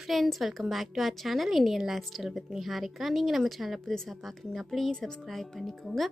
Hi friends welcome back to our channel Indian life style with Niharika நீங்கள் நம்ம சேனலை புதுசாக பார்க்குறீங்கன்னா ப்ளீஸ் சப்ஸ்கிரைப் பண்ணிக்கோங்க.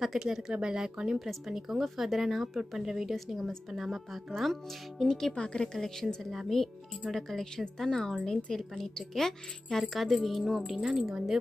பக்கத்தில் இருக்கிற பெல் ஐக்கானையும் ப்ரெஸ் பண்ணிக்கோங்க. ஃபர்தராக நான் அப்லோட் பண்ணுற வீடியோஸ் நீங்கள் மிஸ் பண்ணாமல் பார்க்கலாம். இன்றைக்கி பார்க்குற கலெக்ஷன்ஸ் எல்லாமே என்னோடய கலெக்ஷன்ஸ் தான் நான் ஆன்லைன் சேல் பண்ணிகிட்ருக்கேன் யாருக்காவது வேணும் அப்படின்னா நீங்கள் வந்து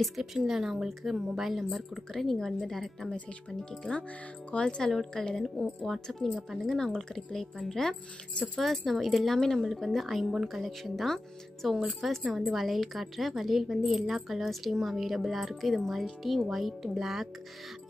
டிஸ்கிரிப்ஷனில் நான் உங்களுக்கு மொபைல் நம்பர் கொடுக்குறேன். நீங்கள் வந்து டேரெக்டாக மெசேஜ் பண்ணி கேட்கலாம். கால்ஸ் அலோட் கல்ல வாட்ஸ்அப் நீங்கள் பண்ணுங்கள் நான் உங்களுக்கு ரிப்ளை பண்ணுறேன் ஸோ ஃபர்ஸ்ட் நம்ம இது எல்லாமே நம்மளுக்கு வந்து ஐம்போன் கலெக்ஷன் தான். ஸோ உங்களுக்கு ஃபர்ஸ்ட் நான் வந்து வளையல் காட்டுறேன். வளையல் வந்து எல்லா கலர்ஸ்லேயும் அவைலபிளாக இருக்குது இது multi white black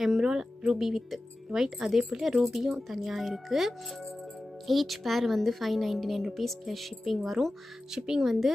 emerald ruby with white அதே போல் ரூபியும் தனியாக இருக்குது ஈச் பேர் வந்து five ninety nine rupees plus shipping வரும். ஷிப்பிங் வந்து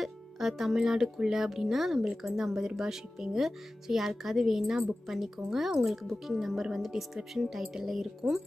தமிழ்நாடுக்குள்ளே அப்படின்னா நம்மளுக்கு வந்து ஐம்பது ரூபாய் ஷிப்பிங்கு ஸோ யாருக்காவது வேணால் புக் பண்ணிக்கோங்க. உங்களுக்கு புக்கிங் நம்பர் வந்து டிஸ்கிரிப்ஷன் டைட்டிலில் இருக்கும்.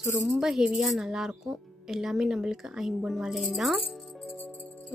ஸோ ரொம்ப ஹெவியாக நல்லாயிருக்கும் எல்லாமே நம்மளுக்கு ஐம்பொன் வளையல் தான்.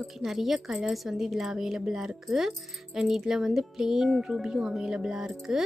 ஓகே நிறைய கலர்ஸ் வந்து இதில் அவைலபிளாக இருக்குது அண்ட் இதில் வந்து plain ரூபியும் அவைலபிளாக இருக்குது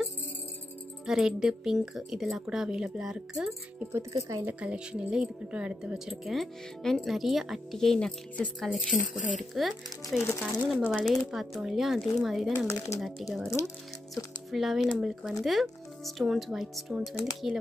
ரெட்டு பிங்க் இதெல்லாம் கூட அவைலபிளாக இருக்குது இப்போதைக்கு கையில் கலெக்ஷன் இல்லை. இது மட்டும் எடுத்து வச்சுருக்கேன். அண்ட் நிறைய அட்டிகை நெக்லஸஸ் கலெக்ஷன் கூட இருக்குது ஸோ இது பாருங்கள் நம்ம வளையல் பார்த்தோம் இல்லையா? அதே மாதிரி தான் நம்மளுக்கு இந்த அட்டிகை வரும். ஸோ ஃபுல்லாகவே நம்மளுக்கு வந்து ஸ்டோன்ஸ் ஒயிட் ஸ்டோன்ஸ் வந்து கீழே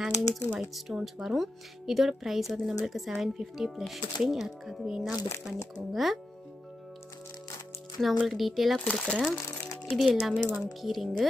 ஹேங்கிங்ஸும் ஒயிட் ஸ்டோன்ஸ் வரும். இதோட ப்ரைஸ் வந்து நம்மளுக்கு செவன் ஃபிஃப்டி ப்ளஸ் ஷிப்பிங் யாருக்காவது வேணால் புக் பண்ணிக்கோங்க. நான் உங்களுக்கு டீட்டெயிலாக கொடுக்குறேன். இது எல்லாமே வங்கி ரிங்கு.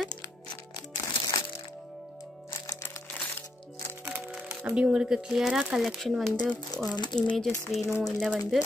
அப்படி உங்களுக்கு கிளியராக கலெக்ஷன் வந்து um, இமேஜஸ் வேணும் இல்லை வந்து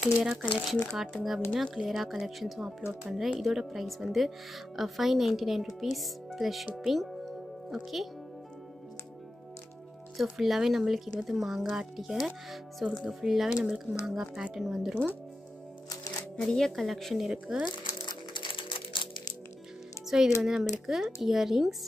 கிளியராக கலெக்ஷன் காட்டுங்க அப்படின்னா கிளியராக கலெக்ஷன்ஸும் அப்லோட் பண்ணுறேன் இதோட ப்ரைஸ் வந்து five ninety nine rupees plus shipping okay so ஃபுல்லாகவே நம்மளுக்கு இது வந்து மாங்காய் அட்டிகை. ஸோ ஃபுல்லாகவே நம்மளுக்கு மாங்காய் பேட்டர்ன் வந்துடும் நிறைய கலெக்ஷன் இருக்குது ஸோ இது வந்து நம்மளுக்கு இயரிங்ஸ்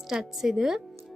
ஸ்டட்ஸ் இது.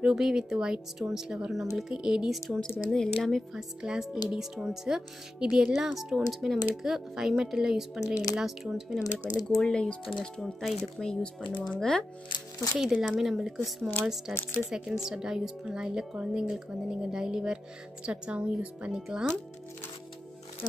ரூபி வித் ஒயிட் ஸ்டோன்ஸில் வரும் நம்மளுக்கு ஏடி ஸ்டோன்ஸ் இது வந்து எல்லாமே ஃபஸ்ட் கிளாஸ் ஏடி ஸ்டோன்ஸு இது எல்லா ஸ்டோன்ஸுமே நம்மளுக்கு ஃபைவ் மெட்டலில் யூஸ் பண்ணுற எல்லா ஸ்டோன்ஸுமே நம்மளுக்கு வந்து கோல்டில் யூஸ் பண்ணுற ஸ்டோன்ஸ் தான் இதுக்குமே யூஸ் பண்ணுவாங்க. ஓகே இது எல்லாமே நம்மளுக்கு ஸ்மால் ஸ்டட்ஸு செகண்ட் ஸ்டட்டாக யூஸ் பண்ணலாம். இல்லை குழந்தைங்களுக்கு வந்து நீங்கள் டெய்லிவர் ஸ்டட்ஸாகவும் யூஸ் பண்ணிக்கலாம்.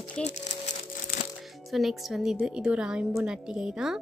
ஓகே ஸோ நெக்ஸ்ட் வந்து இது. இது ஒரு ஐம்பொன் நட்டிகை தான்.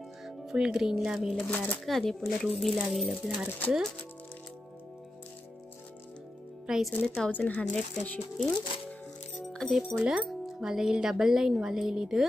ஃபுல் க்ரீனில் அவைலபிளாக இருக்குது அதே போல் ரூபியில் அவைலபிளாக இருக்குது ப்ரைஸ் வந்து தௌசண்ட் ஹண்ட்ரட் ப்ளஸ் ஷிப்பிங் அதே போல் வளையல் டபுள் லைன் வளையல் இது.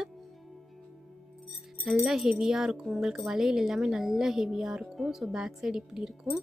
நல்லா ஹெவியாக இருக்கும். உங்களுக்கு வளையல் எல்லாமே நல்லா ஹெவியாக இருக்கும். ஸோ பேக் சைடு இப்படி இருக்கும்.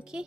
ஓகே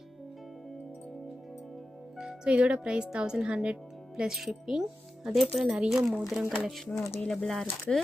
ஸோ இதோட price thousand hundred plus shipping அதே போல் நிறைய மோதிரம் கலெக்ஷனும் அவைலபிளாக இருக்குது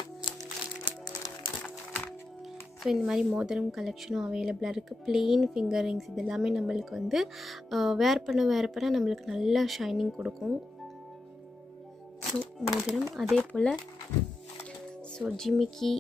ஸோ இந்த மாதிரி மோதிரம் கலெக்ஷனும் அவைலபிளாக இருக்குது பிளெயின் ஃபிங்கர் ரிங்ஸ் இது எல்லாமே நம்மளுக்கு வந்து வேர் பண்ண வேர் பண்ண நம்மளுக்கு நல்லா ஷைனிங் கொடுக்கும். ஸோ மோதிரம் அதே போல் ஸோ ஜிமிக்கி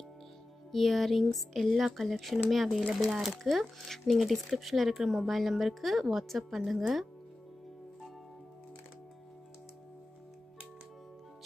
இயரிங்ஸ் எல்லா கலெக்ஷனுமே அவைலபிளாக இருக்குது நீங்கள் டிஸ்கிரிப்ஷனில் இருக்கிற மொபைல் நம்பருக்கு வாட்ஸ்அப் பண்ணுங்கள்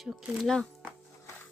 ஓகேங்களா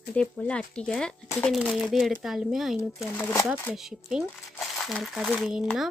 அதே போல் அட்டிகை. அட்டிகை நீங்கள் எது எடுத்தாலுமே ஐநூற்றி ஐம்பது ரூபா ப்ளஸ் ஷிப்பிங் யாருக்காவது வேணுன்னா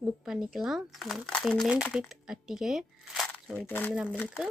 புக் பண்ணிக்கலாம். ஸோ பெண்டன்ட் வித் அட்டிகை. ஸோ இது வந்து நம்மளுக்கு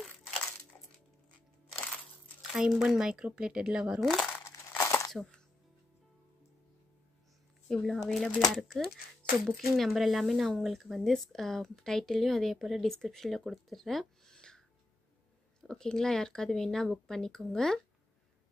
ஐம்பன் மைக்ரோ பிளேட்டடில் வரும். ஸோ இவ்வளோ அவைலபிளாக இருக்குது ஸோ புக்கிங் நம்பர் எல்லாமே நான் உங்களுக்கு வந்து டைட்டிலையும் அதே போல் டிஸ்கிரிப்ஷனில் கொடுத்துட்றேன். ஓகேங்களா? யாருக்காவது வேணால் புக் பண்ணிக்கோங்க.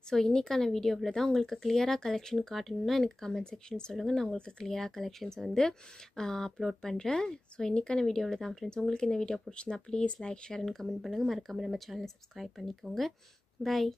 ஸோ இன்றைக்கான வீடியோவில் தான் உங்களுக்கு கிளியராக கலெக்ஷன் காட்டணும்னா எனக்கு கமெண்ட் செக்ஷன் சொல்லுங்கள் நான் உங்களுக்கு கிளியராக கலெக்ஷன்ஸ் வந்து அப்லோட் பண்ணுறேன் ஸோ இன்றைக்கான வீடியோவில் தான் ஃப்ரெண்ட்ஸ் உங்களுக்கு இந்த வீடியோ பிடிச்சிருந்தா please like share and comment பண்ணுங்கள் மறக்காமல் நம்ம சேனலை சப்ஸ்கிரைப் பண்ணிக்கோங்க. பாய்